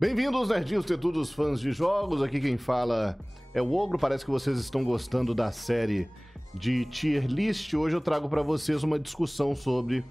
Bem-vindos, nerdinhos tetudos fãs de jogos. Aqui quem fala é o Ogro. Parece que vocês estão gostando da série de tier list. Hoje eu trago para vocês uma discussão sobre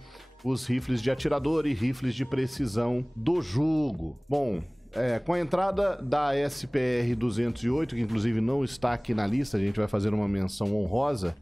os rifles de atirador e rifles de precisão do jogo. Bom, é, com a entrada da SPR 208, que inclusive não está aqui na lista, a gente vai fazer uma menção honrosa.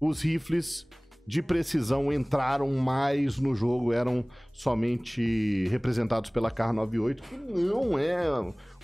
Os rifles de precisão entraram mais no jogo, eram somente representados pela Car 98, que não é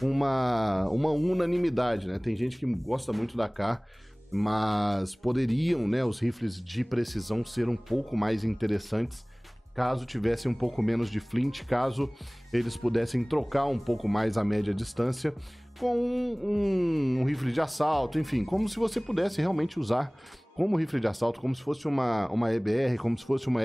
uma, uma unanimidade, né? Tem gente que gosta muito da Car, mas poderiam, né, os rifles de precisão ser um pouco mais interessantes caso tivessem um pouco menos de flint, caso eles pudessem trocar um pouco mais a média distância com um, um, um rifle de assalto, enfim, como se você pudesse realmente usar como rifle de assalto, como se fosse uma, uma EBR, como se fosse uma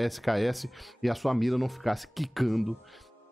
SKS e a sua mira não ficasse quicando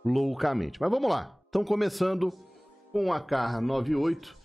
loucamente. Mas vamos lá. Então, começando com a Kar 98,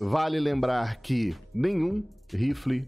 vale lembrar que nenhum rifle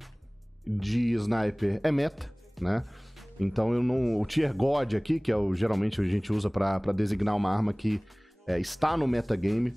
de sniper é meta, né? Então eu não. O Tier God aqui, que é o geralmente a gente usa para designar uma arma que é, está no metagame,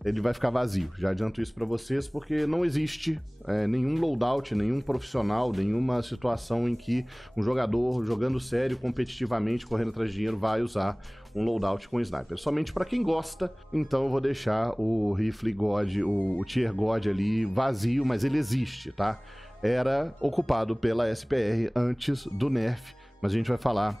ele vai ficar vazio. Já adianto isso para vocês, porque não existe é, nenhum loadout, nenhum profissional, nenhuma situação em que um jogador jogando sério, competitivamente, correndo atrás de dinheiro, vai usar um loadout com sniper. Somente para quem gosta, então eu vou deixar o rifle God, o, o Tier God ali vazio, mas ele existe, tá? Era ocupado pela SPR antes do nerf mas a gente vai falar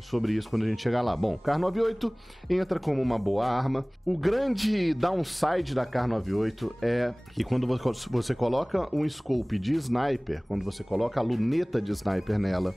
sobre isso quando a gente chegar lá. Bom, Kar 98 entra como uma boa arma. O grande downside da Kar 98 é que quando você coloca um scope de sniper, quando você coloca a luneta de sniper nela,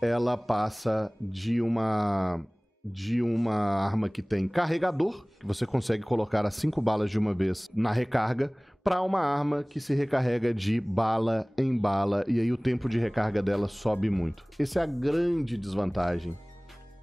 ela passa de uma de uma arma que tem carregador, que você consegue colocar as cinco balas de uma vez na recarga, para uma arma que se recarrega de bala em bala e aí o tempo de recarga dela sobe muito. Essa é a grande desvantagem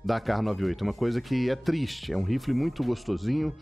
da Kar 98, uma coisa que é triste, é um rifle muito gostosinho,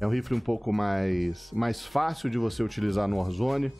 é um rifle um pouco mais mais fácil de você utilizar no Warzone.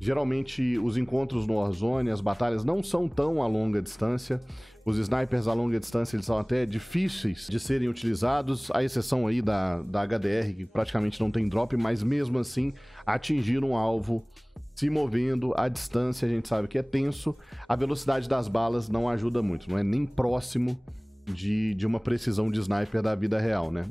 Geralmente os encontros no Warzone, as batalhas não são tão a longa distância. Os snipers a longa distância eles são até difíceis de serem utilizados, à exceção aí da, da HDR, que praticamente não tem drop, mas mesmo assim atingir um alvo se movendo à distância, a gente sabe que é tenso. A velocidade das balas não ajuda muito, não é nem próximo de, de uma precisão de sniper da vida real, né?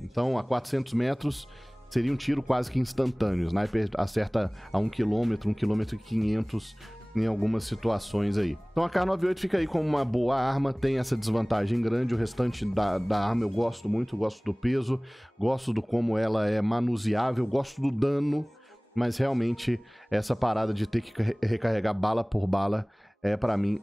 Então, a 400 metros seria um tiro quase que instantâneo. O sniper acerta a 1 km, 1 km e 500 em algumas situações aí. Então a K98 fica aí como uma boa arma, tem essa desvantagem grande, o restante da, da arma eu gosto muito, gosto do peso, gosto do como ela é manuseável, gosto do dano, mas realmente essa parada de ter que recarregar bala por bala é para mim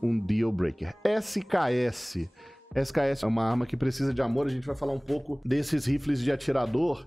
um deal breaker. SKS. SKS é uma arma que precisa de amor, a gente vai falar um pouco desses rifles de atirador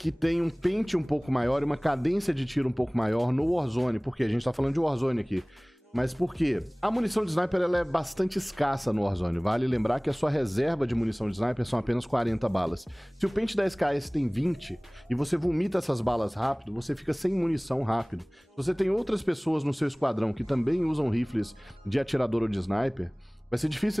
que tem um pente um pouco maior e uma cadência de tiro um pouco maior no Warzone, porque a gente tá falando de Warzone aqui. Mas por quê? A munição de sniper ela é bastante escassa no Warzone. Vale lembrar que a sua reserva de munição de sniper são apenas 40 balas. Se o pente da SKS tem 20 e você vomita essas balas rápido, você fica sem munição rápido. Se você tem outras pessoas no seu esquadrão que também usam rifles de atirador ou de sniper, Vai ser difícil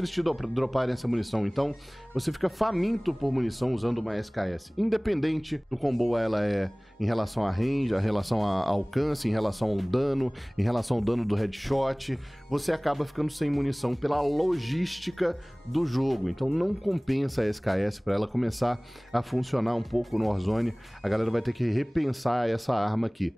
eles te droparem essa munição. Então, você fica faminto por munição usando uma SKS. Independente do boa ela é em relação a range, em relação a alcance, em relação ao dano, em relação ao dano do headshot, você acaba ficando sem munição pela logística do jogo. Então, não compensa a SKS para ela começar a funcionar um pouco no Warzone. A galera vai ter que repensar essa arma aqui.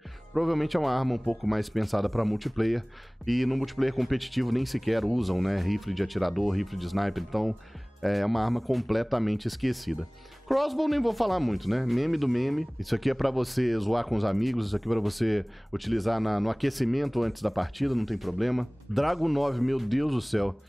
Provavelmente é uma arma um pouco mais pensada para multiplayer e no multiplayer competitivo nem sequer usam, né, rifle de atirador, rifle de sniper, então é uma arma completamente esquecida. Crossbow nem vou falar muito, né? Meme do meme. Isso aqui é para você zoar com os amigos, isso aqui é para você utilizar na, no aquecimento antes da partida, não tem problema. Dragon 9, meu Deus do céu.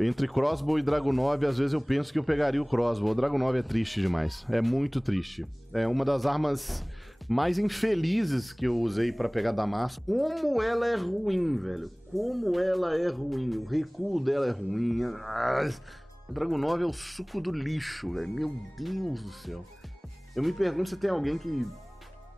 Entre Crossbow e Dragon 9, às vezes eu penso que eu pegaria o Crossbow. O Dragon 9 é triste demais. É muito triste. É uma das armas mais infelizes que eu usei para pegar Damasco. Como ela é ruim, velho. Como ela é ruim. O recuo dela é ruim. O Dragon 9 é o suco do lixo, velho. Meu Deus do céu. Eu me pergunto se tem alguém que,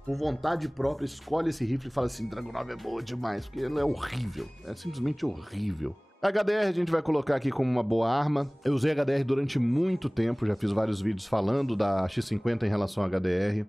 por vontade própria, escolhe esse rifle e fala assim: Dragon 9 é boa demais, porque ela é horrível. É simplesmente horrível. HDR a gente vai colocar aqui como uma boa arma. Eu usei HDR durante muito tempo, já fiz vários vídeos falando da X50 em relação a HDR.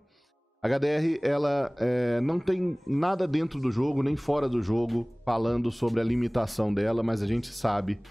HDR, ela é, não tem nada dentro do jogo, nem fora do jogo, falando sobre a limitação dela, mas a gente sabe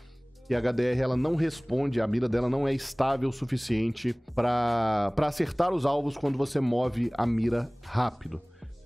que a HDR ela não responde, a mira dela não é estável o suficiente para acertar os alvos quando você move a mira rápido.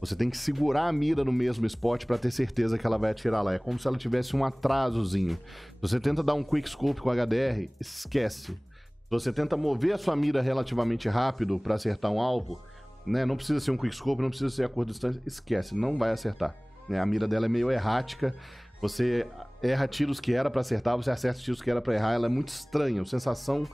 Você tem que segurar a mira no mesmo spot para ter certeza que ela vai atirar lá. É como se ela tivesse um atrasozinho. Se você tenta dar um quick scope com HDR, esquece. Se você tenta mover a sua mira relativamente rápido para acertar um alvo, né, não precisa ser um quick scope, não precisa ser a cor distância, esquece, não vai acertar. Né? A mira dela é meio errática. Você erra tiros que era para acertar, você acerta tiros que era para errar. Ela é muito estranha, a sensação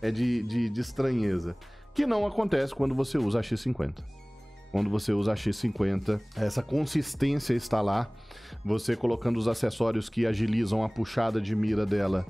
é de, de, de estranheza. Que não acontece quando você usa a X50 quando você usa a X50. Essa consistência está lá. Você colocando os acessórios que agilizam a puxada de mira dela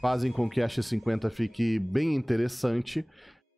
fazem com que a X50 fique bem interessante.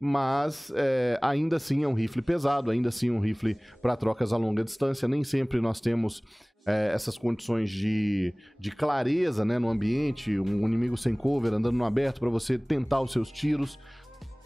Mas é, ainda assim é um rifle pesado, ainda assim é um rifle para trocas a longa distância. Nem sempre nós temos é, essas condições de, de clareza né, no ambiente, um inimigo sem cover andando no aberto para você tentar os seus tiros.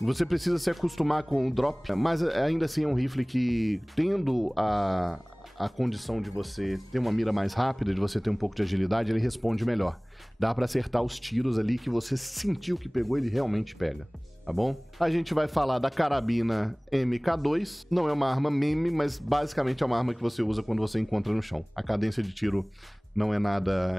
Você precisa se acostumar com o drop, mas ainda assim é um rifle que, tendo a, a condição de você ter uma mira mais rápida, de você ter um pouco de agilidade, ele responde melhor. Dá para acertar os tiros ali que você sentiu que pegou, ele realmente pega. Tá bom? A gente vai falar da carabina MK2. Não é uma arma meme, mas basicamente é uma arma que você usa quando você encontra no chão. A cadência de tiro não é nada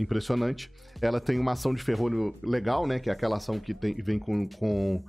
impressionante. Ela tem uma ação de ferrolho legal, né? Que é aquela ação que tem, vem com, com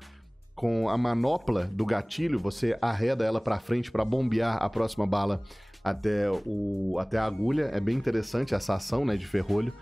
com a manopla do gatilho, você arreda ela para frente para bombear a próxima bala até, o, até a agulha. É bem interessante essa ação né, de ferrolho.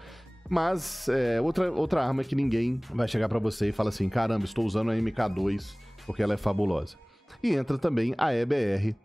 Mas é, outra, outra arma que ninguém vai chegar para você e fala assim: caramba, estou usando a MK2 porque ela é fabulosa. E entra também a EBR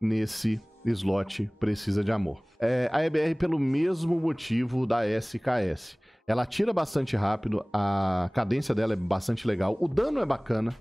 nesse slot Precisa de Amor. É, a EBR pelo mesmo motivo da SKS. Ela tira bastante rápido, a cadência dela é bastante legal, o dano é bacana,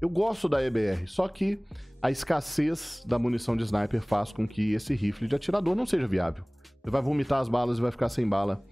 eu gosto da EBR, só que a escassez da munição de sniper faz com que esse rifle de atirador não seja viável. Você vai vomitar as balas e vai ficar sem bala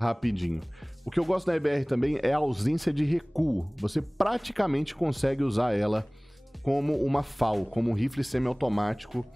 rapidinho. O que eu gosto da EBR também é a ausência de recuo. Você praticamente consegue usar ela como uma FAL, como um rifle semiautomático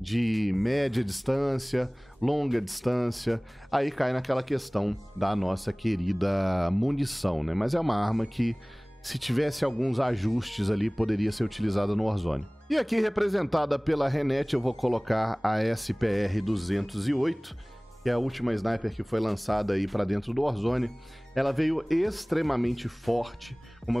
de média distância, longa distância. Aí cai naquela questão da nossa querida munição, né? Mas é uma arma que se tivesse alguns ajustes ali, poderia ser utilizada no Warzone. E aqui, representada pela Renet, eu vou colocar a SPR-208, que é a última sniper que foi lançada aí para dentro do Warzone. Ela veio extremamente forte, com uma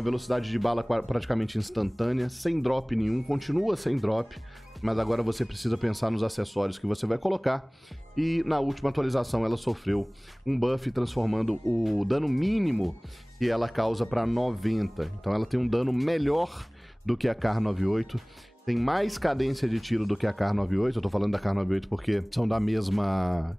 velocidade de bala praticamente instantânea, sem drop nenhum, continua sem drop, mas agora você precisa pensar nos acessórios que você vai colocar. E na última atualização ela sofreu um buff transformando o dano mínimo que ela causa para 90. Então ela tem um dano melhor do que a Kar 98 tem mais cadência de tiro do que a Kar 98. Eu tô falando da Kar 98 porque são da mesma,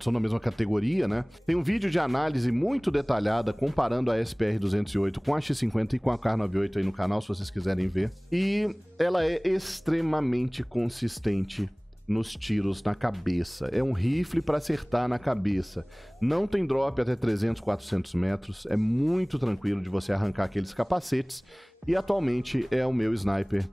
são da mesma categoria, né? Tem um vídeo de análise muito detalhada comparando a SPR 208 com a X50 e com a Kar 98 aí no canal, se vocês quiserem ver. E ela é extremamente consistente nos tiros na cabeça. É um rifle para acertar na cabeça. Não tem drop até 300, 400 metros. É muito tranquilo de você arrancar aqueles capacetes. E atualmente é o meu sniper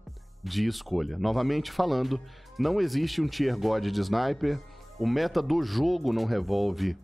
de escolha. Novamente falando, não existe um tier god de sniper. O meta do jogo não revolve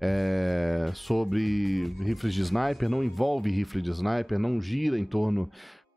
é, sobre rifles de sniper, não envolve rifle de sniper, não gira em torno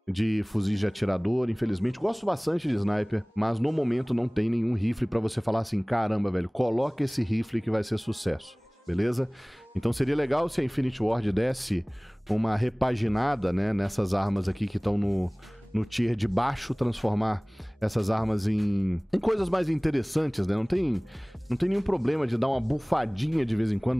de fuzis de atirador, infelizmente. Gosto bastante de sniper, mas no momento não tem nenhum rifle para você falar assim: caramba, velho, coloca esse rifle que vai ser sucesso, beleza? Então seria legal se a Infinity Ward desse uma repaginada né, nessas armas aqui que estão no, no tier de baixo, transformar essas armas em, em coisas mais interessantes, né? Não tem, não tem nenhum problema de dar uma bufadinha de vez em quando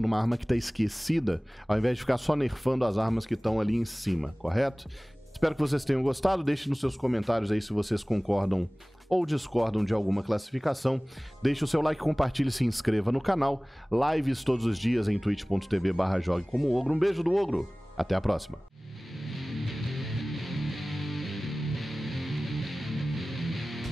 numa arma que está esquecida, ao invés de ficar só nerfando as armas que estão ali em cima, correto? Espero que vocês tenham gostado. Deixe nos seus comentários aí se vocês concordam ou discordam de alguma classificação. Deixe o seu like, compartilhe e se inscreva no canal. Lives todos os dias em twitch.tv barra jogue como ogro. Um beijo do ogro. Até a próxima.